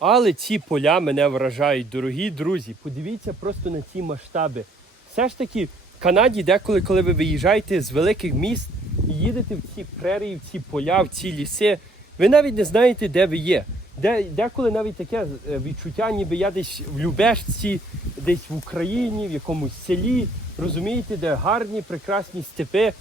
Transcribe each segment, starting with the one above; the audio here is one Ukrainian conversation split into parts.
Але ці поля мене вражають, дорогі друзі. Подивіться просто на ці масштаби. Все ж таки, в Канаді, деколи, коли ви виїжджаєте з великих міст і їдете в ці прерії, в ці поля, в ці ліси, ви навіть не знаєте, де ви є. Де, деколи навіть таке е, відчуття, ніби я десь в Любешці, десь в Україні, в якомусь селі, розумієте, де гарні, прекрасні степи,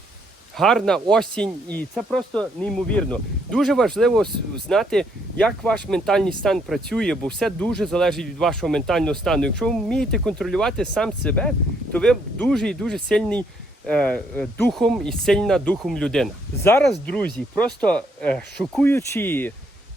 гарна осінь, і це просто неймовірно. Дуже важливо знати, як ваш ментальний стан працює, бо все дуже залежить від вашого ментального стану. Якщо ви вмієте контролювати сам себе, то ви дуже і дуже сильний е, е, духом і сильна духом людина. Зараз, друзі, просто е, шокуючи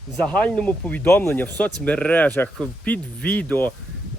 загальному повідомлення в соцмережах, під відео,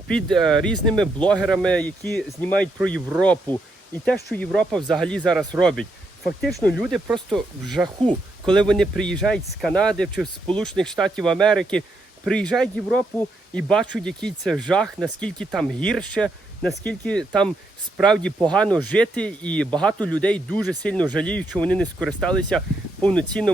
під е, різними блогерами, які знімають про Європу, і те, що Європа взагалі зараз робить. Фактично, люди просто в жаху, коли вони приїжджають з Канади чи з Сполучених Штатів Америки, приїжджають в Європу і бачать, який це жах, наскільки там гірше, наскільки там справді погано жити, і багато людей дуже сильно жаліють, що вони не скористалися повноцінно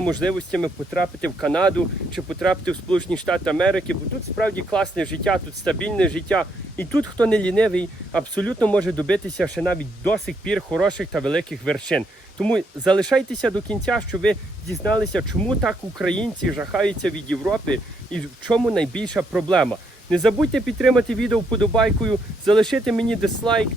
можливостями потрапити в Канаду чи потрапити в Сполучені Штати Америки, бо тут справді класне життя, тут стабільне життя. І тут, хто не лінивий, абсолютно може добитися ще навіть до сих пір хороших та великих вершин. Тому залишайтеся до кінця, щоб ви дізналися, чому так українці жахаються від Європи і в чому найбільша проблема. Не забудьте підтримати відео вподобайкою, залишити мені дизлайк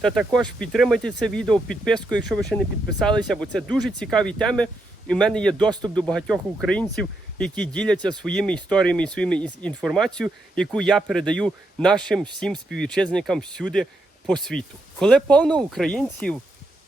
та також підтримайте це відео підпискою, якщо ви ще не підписалися, бо це дуже цікаві теми. І в мене є доступ до багатьох українців, які діляться своїми історіями і своїми інформацією, яку я передаю нашим всім співвітчизникам всюди по світу. Коли повно українців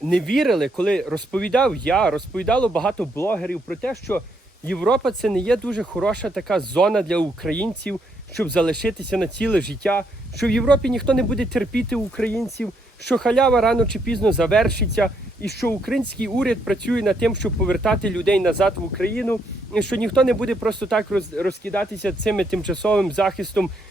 не вірили, коли розповідав я, розповідало багато блогерів про те, що Європа це не є дуже хороша така зона для українців, щоб залишитися на ціле життя, що в Європі ніхто не буде терпіти українців, що халява рано чи пізно завершиться, і що український уряд працює над тим, щоб повертати людей назад в Україну, що ніхто не буде просто так розкидатися цими тимчасовим захистом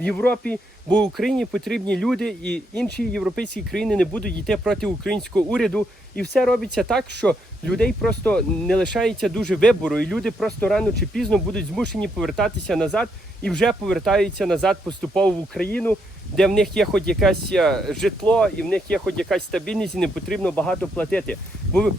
в Європі, бо Україні потрібні люди, і інші європейські країни не будуть йти проти українського уряду. І все робиться так, що людей просто не лишається дуже вибору, і люди просто рано чи пізно будуть змушені повертатися назад і вже повертаються назад поступово в Україну, де в них є хоч якесь е, житло, і в них є хоч якась стабільність, і не потрібно багато платити. Бо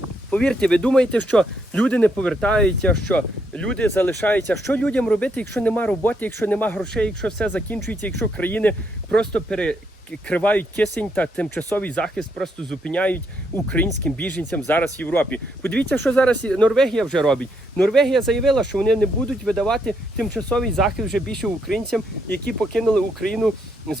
Повірте, ви думаєте, що люди не повертаються, що люди залишаються. Що людям робити, якщо нема роботи, якщо нема грошей, якщо все закінчується, якщо країни просто перекривають кисень та тимчасовий захист, просто зупиняють українським біженцям зараз в Європі. Подивіться, що зараз Норвегія вже робить. Норвегія заявила, що вони не будуть видавати тимчасовий захист вже більше українцям, які покинули Україну з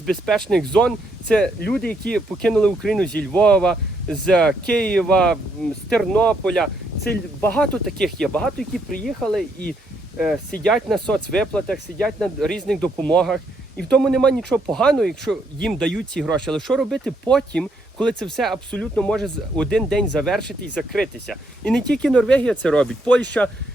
безпечних зон. Це люди, які покинули Україну зі Львова з Києва, з Тернополя. Це багато таких є. Багато які приїхали і е, сидять на соцвиплатах, сидять на різних допомогах. І в тому немає нічого поганого, якщо їм дають ці гроші. Але що робити потім, коли це все абсолютно може один день завершити і закритися? І не тільки Норвегія це робить, Польща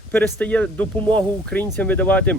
перестає допомогу українцям видавати.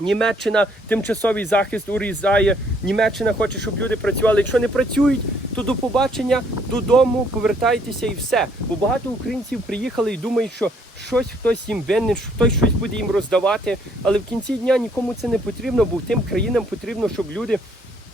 Німеччина тимчасовий захист урізає. Німеччина хоче, щоб люди працювали. Якщо не працюють, то до побачення додому повертайтеся і все. Бо багато українців приїхали і думають, що щось хтось їм винен, що хтось щось буде їм роздавати. Але в кінці дня нікому це не потрібно, бо тим країнам потрібно, щоб люди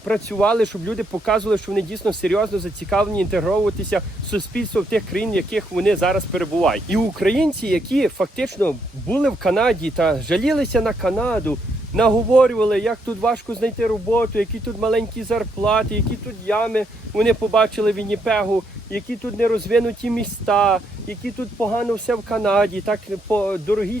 працювали, щоб люди показували, що вони дійсно серйозно зацікавлені інтегровуватися в суспільство в тих країн, в яких вони зараз перебувають. І українці, які фактично були в Канаді та жалілися на Канаду, наговорювали, як тут важко знайти роботу, які тут маленькі зарплати, які тут ями вони побачили в Вінніпегу, які тут нерозвинуті міста, які тут погано все в Канаді, так по дорогі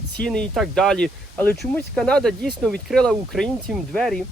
ціни і так далі. Але чомусь Канада дійсно відкрила українцям двері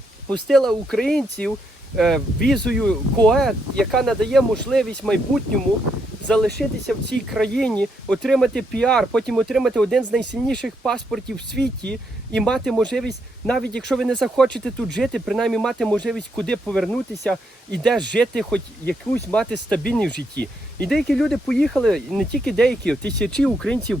пустила українців е, візою КОЕД, яка надає можливість майбутньому залишитися в цій країні, отримати піар, потім отримати один з найсильніших паспортів в світі і мати можливість, навіть якщо ви не захочете тут жити, принаймні мати можливість куди повернутися і де жити, хоч якусь мати стабільність в житті. І деякі люди поїхали, не тільки деякі, тисячі українців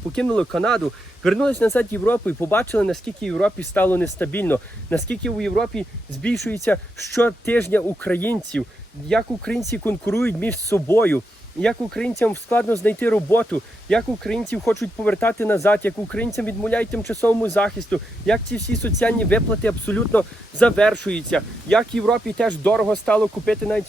покинули Канаду, вернулись назад в Європу і побачили, наскільки в Європі стало нестабільно, наскільки в Європі збільшується щотижня українців, як українці конкурують між собою. Як українцям складно знайти роботу, як українців хочуть повертати назад, як українцям відмовляють тимчасовому захисту, як ці всі соціальні виплати абсолютно завершуються, як Європі теж дорого стало купити навіть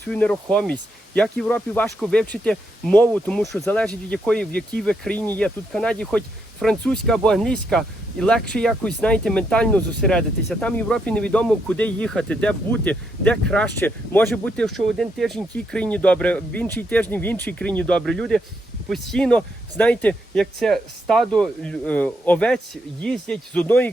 свою нерухомість. Як Європі важко вивчити мову, тому що залежить від якої в якій ви країні є. Тут в Канаді, хоч французька або англійська, і легше якось знаєте ментально зосередитися. Там в Європі невідомо куди їхати, де бути, де краще. Може бути, що один тиждень в тій країні добре, в інший тиждень в іншій країні добре. Люди постійно, знаєте, як це стадо е, овець їздять з одної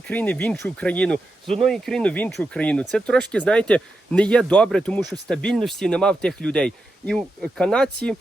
країни в іншу країну, з одної країни в іншу країну. Це трошки, знаєте, не є добре, тому що стабільності нема в тих людей. І канадці.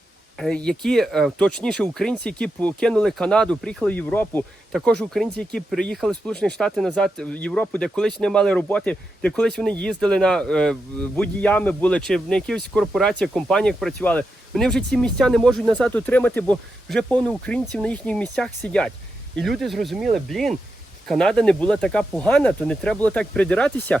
Е, Які е, точніше українці, які покинули Канаду, приїхали в Європу, також українці, які приїхали в Сполучені Штати назад в Європу, де колись не мали роботи, де колись вони їздили на е, водіями, були чи на якихось корпораціях, компаніях працювали. Вони вже ці місця не можуть назад отримати, бо вже повно українців на їхніх місцях сидять. І люди зрозуміли, блін, Канада не була така погана, то не треба було так придиратися,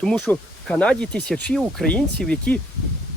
тому що в Канаді тисячі українців, які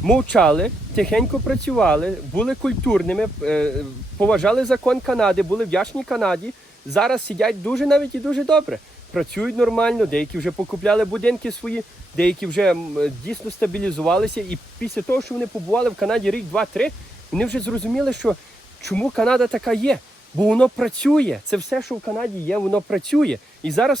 мовчали, тихенько працювали, були культурними, е, поважали закон Канади, були вдячні Канаді. Зараз сидять дуже навіть і дуже добре. Працюють нормально, деякі вже покупляли будинки свої, деякі вже дійсно стабілізувалися. І після того, що вони побували в Канаді рік, два, три, вони вже зрозуміли, що чому Канада така є. Бо воно працює. Це все, що в Канаді є, воно працює. І зараз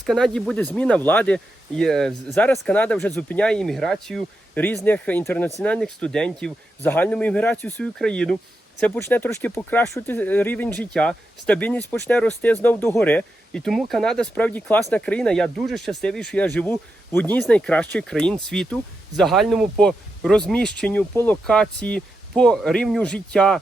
в Канаді буде зміна влади. І, е, Зараз Канада вже зупиняє імміграцію різних інтернаціональних студентів, загальну імміграцію в свою країну. Це почне трошки покращувати е, рівень життя, стабільність почне рости знов догори. І тому Канада справді класна країна. Я дуже щасливий, що я живу в одній з найкращих країн світу, загальному по розміщенню, по локації, по рівню життя.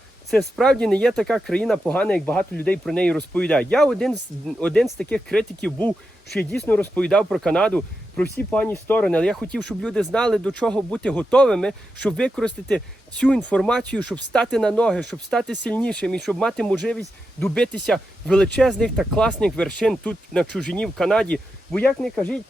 Це справді не є така країна погана, як багато людей про неї розповідають. Я один з один з таких критиків був, що я дійсно розповідав про Канаду, про всі погані сторони. Але я хотів, щоб люди знали, до чого бути готовими, щоб використати цю інформацію, щоб стати на ноги, щоб стати сильнішим і щоб мати можливість добитися величезних та класних вершин тут на чужині в Канаді. Бо як не кажіть,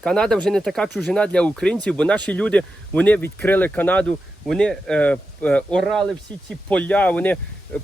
Канада вже не така чужина для українців, бо наші люди вони відкрили Канаду, вони е, е, орали всі ці поля, вони е,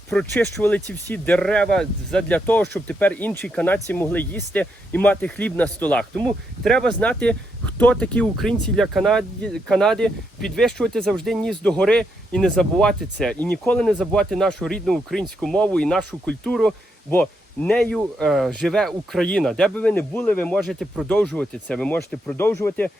прочищували ці всі дерева для того, щоб тепер інші канадці могли їсти і мати хліб на столах. Тому треба знати, хто такі українці для Канаді, Канади, підвищувати завжди ніс до гори і не забувати це. І ніколи не забувати нашу рідну українську мову і нашу культуру. бо нею е, живе Україна. Де би ви не були, ви можете продовжувати це. Ви можете продовжувати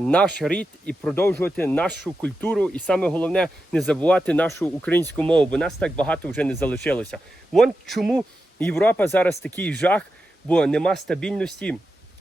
наш рід і продовжувати нашу культуру. І саме головне не забувати нашу українську мову, бо нас так багато вже не залишилося. Вон чому Європа зараз такий жах, бо нема стабільності.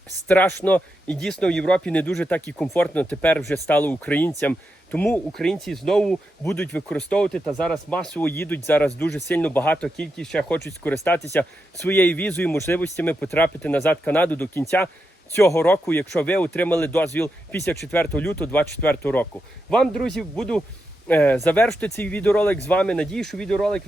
Страшно і дійсно в Європі не дуже так і комфортно тепер вже стало українцям. Тому українці знову будуть використовувати та зараз масово їдуть. Зараз дуже сильно багато кількість ще хочуть скористатися своєю візою, можливостями потрапити назад в Канаду до кінця цього року, якщо ви отримали дозвіл після 4 лютого 2024 року. Вам, друзі, буду. е, Завершити цей відеоролик з вами. Надію, що відеоролик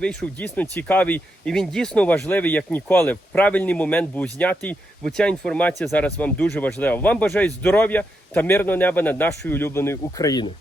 вийшов дійсно цікавий і він дійсно важливий, як ніколи. В правильний момент був знятий, бо ця інформація зараз вам дуже важлива. Вам бажаю здоров'я та мирного неба над нашою улюбленою Україною.